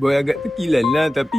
Boy agak terkilan lah tapi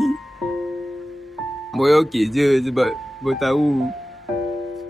Boy okey je sebab Boy tahu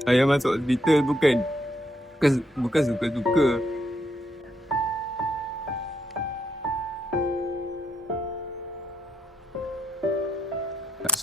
Ayah masuk hospital bukan Bukan, bukan suka-suka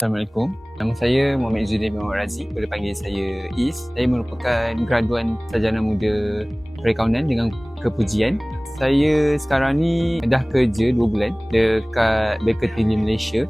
Assalamualaikum. Nama saya Muhammad Izzuddin Muhammad Razi. Boleh panggil saya Is. Saya merupakan graduan sarjana muda perakaunan dengan kepujian. Saya sekarang ni dah kerja 2 bulan dekat Baker Tilly Malaysia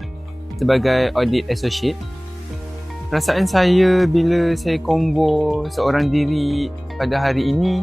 sebagai audit associate. Perasaan saya bila saya combo seorang diri pada hari ini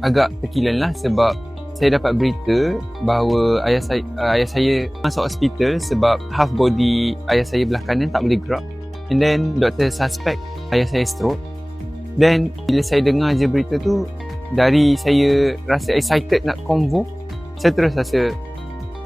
agak terkilan lah sebab saya dapat berita bahawa ayah saya, ayah saya masuk hospital sebab half body ayah saya belah kanan tak boleh gerak. And then doktor suspect ayah saya stroke. Then bila saya dengar je berita tu dari saya rasa excited nak convo, saya terus rasa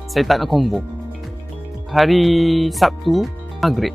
saya tak nak convo. Hari Sabtu maghrib.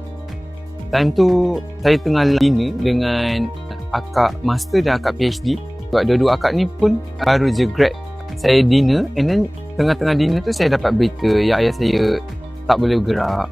Time tu saya tengah dinner dengan akak master dan akak PhD. Sebab dua-dua akak ni pun baru je grad saya dinner and then tengah-tengah dinner tu saya dapat berita yang ayah saya tak boleh bergerak.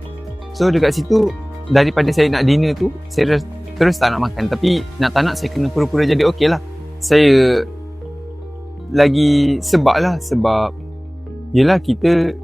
So dekat situ daripada saya nak dinner tu saya terus tak nak makan tapi nak tak nak saya kena pura-pura jadi okey lah. Saya lagi sebab lah sebab yelah kita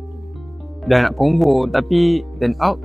dah nak combo tapi turn out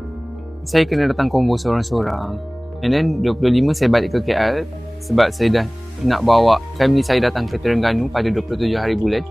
saya kena datang combo seorang-seorang and then 25 saya balik ke KL sebab saya dah nak bawa family saya datang ke Terengganu pada 27 hari bulan.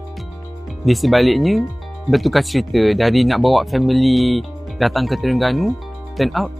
Di sebaliknya, bertukar cerita dari nak bawa family datang ke Terengganu, turn out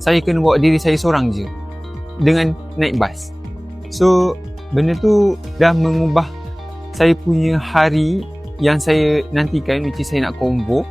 saya kena bawa diri saya seorang je dengan naik bas. So, benda tu dah mengubah saya punya hari yang saya nantikan which is saya nak combo.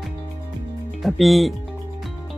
Tapi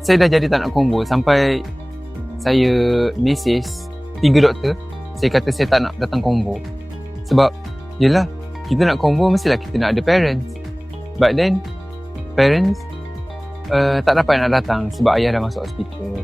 saya dah jadi tak nak combo. Sampai saya message tiga doktor saya kata saya tak nak datang combo. Sebab yelah kita nak combo mestilah kita nak ada parents. But then parents uh, tak dapat nak datang sebab ayah dah masuk hospital